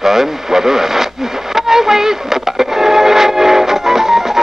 time, weather, and Always.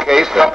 case of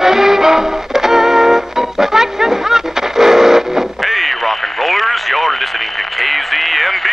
Hey, rock and rollers, you're listening to KZMB.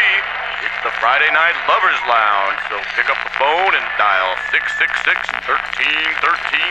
It's the Friday Night Lovers Lounge, so pick up the phone and dial 666-1313.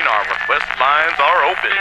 Our request lines are open.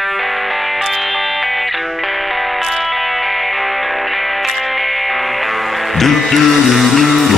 Zombie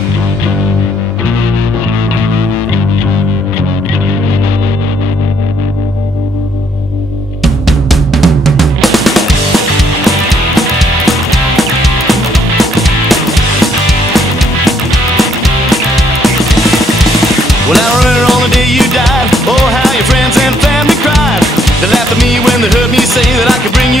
Well, I remember on the day you died. Oh, how your friends and family cried. They laughed at me when they heard me say that I could bring you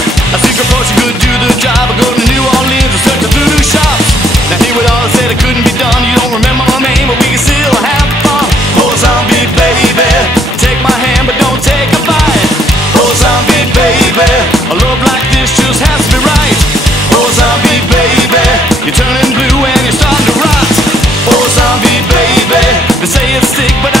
They say it's sick, but I